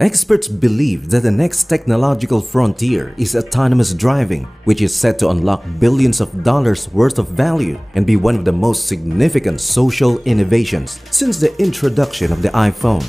Experts believe that the next technological frontier is autonomous driving, which is set to unlock billions of dollars worth of value and be one of the most significant social innovations since the introduction of the iPhone.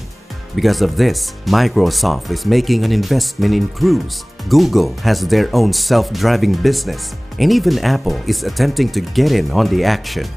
Because of this, Microsoft is making an investment in Cruise, Google has their own self-driving business, and even Apple is attempting to get in on the action.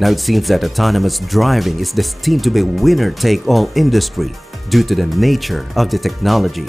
Now it seems that autonomous driving is destined to be a winner-take-all industry due to the nature of the technology.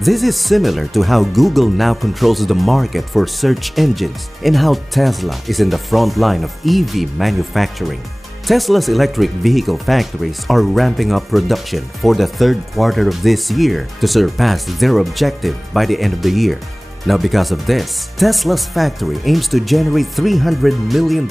This is similar to how Google now controls the market for search engines and how Tesla is in the front line of EV manufacturing. Tesla's electric vehicle factories are ramping up production for the third quarter of this year to surpass their objective by the end of the year. Now because of this, Tesla's factory aims to generate $300 million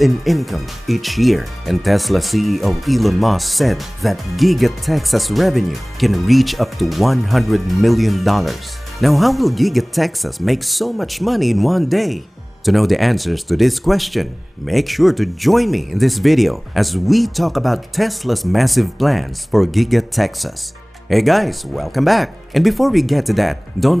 in income each year and Tesla CEO Elon Musk said that Giga Texas revenue can reach up to $100 million. Now how will Giga Texas make so much money in one day? To know the answers to this question, make sure to join me in this video as we talk about Tesla's massive plans for Giga Texas. Hey guys, welcome back! And before we get to that, don't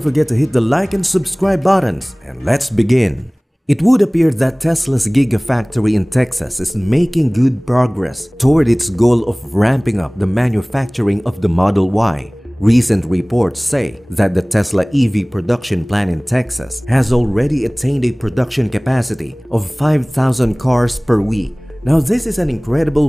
forget to hit the like and subscribe buttons and let's begin! It would appear that Tesla's Gigafactory in Texas is making good progress toward its goal of ramping up the manufacturing of the Model Y. Recent reports say that the Tesla EV production plant in Texas has already attained a production capacity of 5,000 cars per week now this is an incredible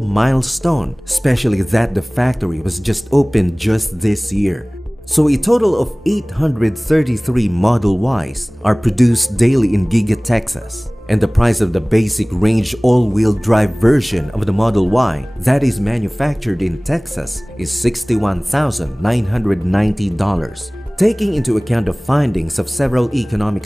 milestone, especially that the factory was just opened just this year. So a total of 833 Model Ys are produced daily in Giga, Texas. And the price of the basic range all-wheel drive version of the Model Y that is manufactured in Texas is $61,990. Taking into account the findings of several economic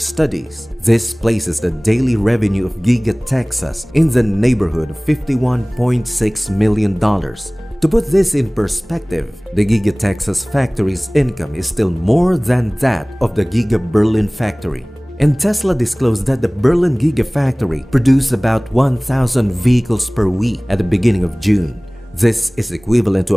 studies, this places the daily revenue of Giga Texas in the neighborhood of $51.6 million. To put this in perspective, the Giga Texas factory's income is still more than that of the Giga Berlin factory. And Tesla disclosed that the Berlin Gigafactory produced about 1,000 vehicles per week at the beginning of June. This is equivalent to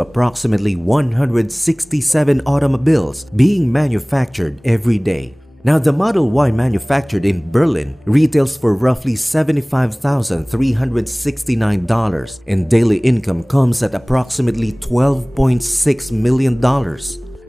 approximately 167 automobiles being manufactured every day. Now, the Model Y manufactured in Berlin retails for roughly $75,369 and daily income comes at approximately $12.6 million.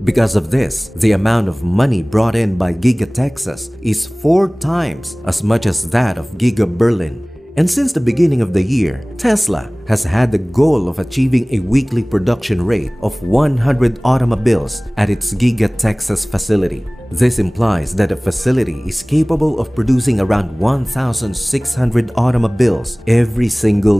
Because of this, the amount of money brought in by Giga Texas is four times as much as that of Giga Berlin and since the beginning of the year, Tesla has had the goal of achieving a weekly production rate of 100 automobiles at its Giga Texas facility. This implies that the facility is capable of producing around 1,600 automobiles every single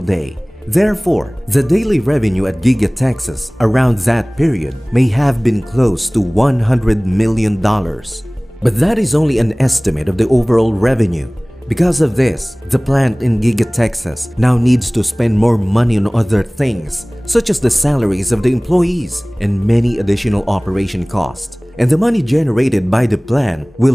day. Therefore, the daily revenue at Giga Texas around that period may have been close to $100 million. But that is only an estimate of the overall revenue. Because of this, the plant in Giga, Texas now needs to spend more money on other things, such as the salaries of the employees and many additional operation costs. And the money generated by the plant will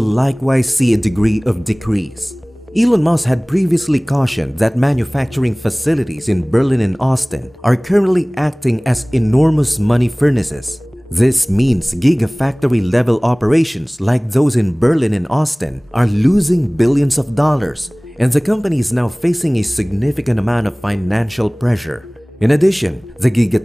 likewise see a degree of decrease. Elon Musk had previously cautioned that manufacturing facilities in Berlin and Austin are currently acting as enormous money furnaces this means gigafactory level operations like those in Berlin and Austin are losing billions of dollars and the company is now facing a significant amount of financial pressure. In addition, the Giga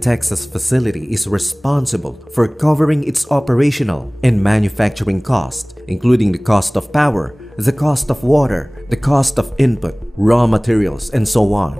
Texas facility is responsible for covering its operational and manufacturing costs, including the cost of power, the cost of water, the cost of input, raw materials, and so on.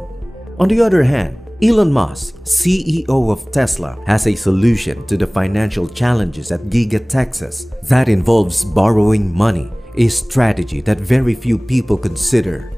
On the other hand, Elon Musk, CEO of Tesla, has a solution to the financial challenges at Giga Texas that involves borrowing money, a strategy that very few people consider.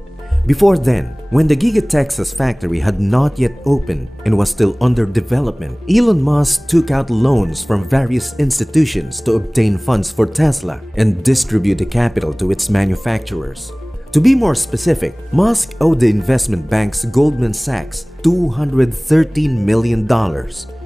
Before then, when the Giga Texas factory had not yet opened and was still under development, Elon Musk took out loans from various institutions to obtain funds for Tesla and distribute the capital to its manufacturers. To be more specific, Musk owed the investment banks Goldman Sachs $213 million,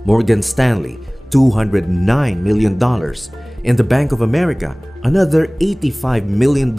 Morgan Stanley $209 million, and the Bank of America another $85 million.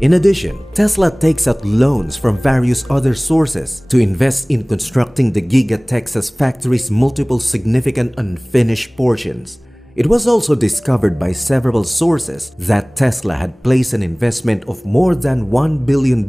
In addition, Tesla takes out loans from various other sources to invest in constructing the Giga Texas factory's multiple significant unfinished portions. It was also discovered by several sources that Tesla had placed an investment of more than $1 billion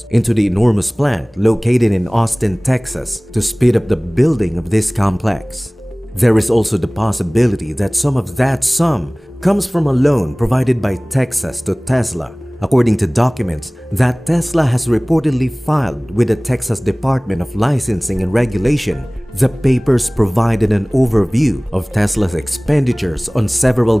into the enormous plant located in Austin, Texas to speed up the building of this complex. There is also the possibility that some of that sum comes from a loan provided by Texas to Tesla according to documents that Tesla has reportedly filed with the Texas Department of Licensing and Regulation. The papers provided an overview of Tesla's expenditures on several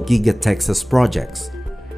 Giga Texas projects.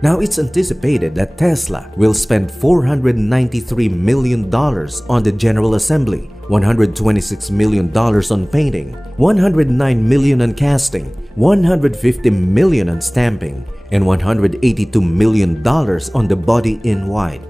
Now it's anticipated that Tesla will spend $493 million on the General Assembly, $126 million on painting, 109 million on casting, 150 million on stamping, and $182 million on the body in white.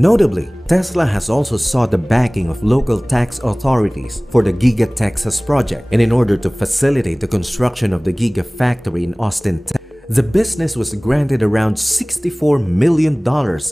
Notably, Tesla has also sought the backing of local tax authorities for the Giga Texas project and in order to facilitate the construction of the Giga factory in Austin, Texas. The business was granted around $64 million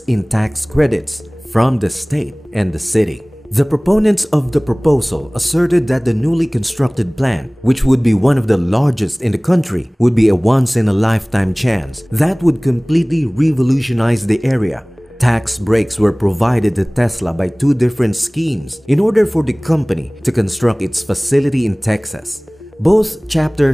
in tax credits from the state and the city. The proponents of the proposal asserted that the newly constructed plant, which would be one of the largest in the country, would be a once-in-a-lifetime chance that would completely revolutionize the area. Tax breaks were provided to Tesla by two different schemes in order for the company to construct its facility in Texas. Both Chapter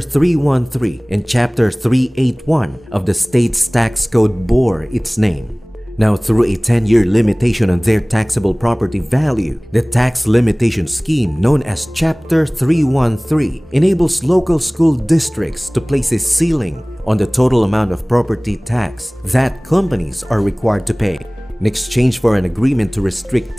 313 and Chapter 381 of the state's tax code bore its name. Now, through a 10-year limitation on their taxable property value, the tax limitation scheme known as Chapter 313 enables local school districts to place a ceiling on the total amount of property tax that companies are required to pay in exchange for an agreement to restrict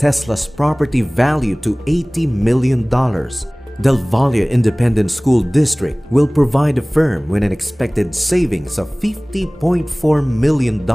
Tesla's property value to $80 million. Del Valle Independent School District will provide the firm with an expected savings of $50.4 million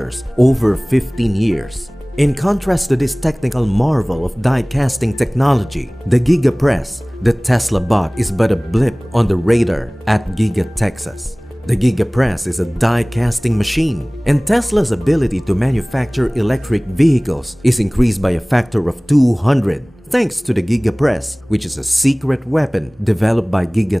over 15 years. In contrast to this technical marvel of die casting technology, the Giga Press, the Tesla bot is but a blip on the radar at Giga Texas. The Giga Press is a die casting machine, and Tesla's ability to manufacture electric vehicles is increased by a factor of 200 thanks to the Giga Press, which is a secret weapon developed by Giga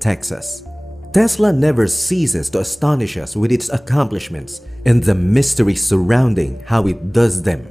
Texas. Tesla never ceases to astonish us with its accomplishments and the mystery surrounding how it does them.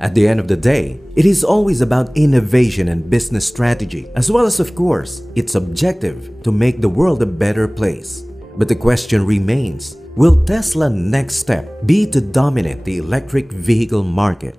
At the end of the day, it is always about innovation and business strategy, as well as, of course, its objective to make the world a better place. But the question remains, will Tesla's next step be to dominate the electric vehicle market?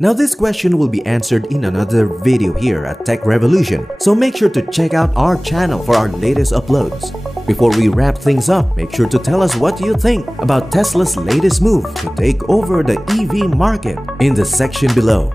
Now this question will be answered in another video here at Tech Revolution, so make sure to check out our channel for our latest uploads. Before we wrap things up, make sure to tell us what you think about Tesla's latest move to take over the EV market in the section below.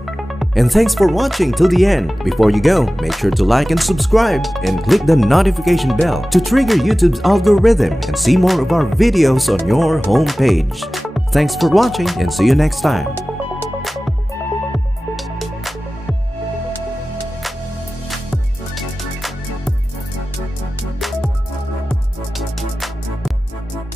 And thanks for watching till the end. Before you go, make sure to like and subscribe and click the notification bell to trigger YouTube's algorithm and see more of our videos on your homepage. Thanks for watching and see you next time.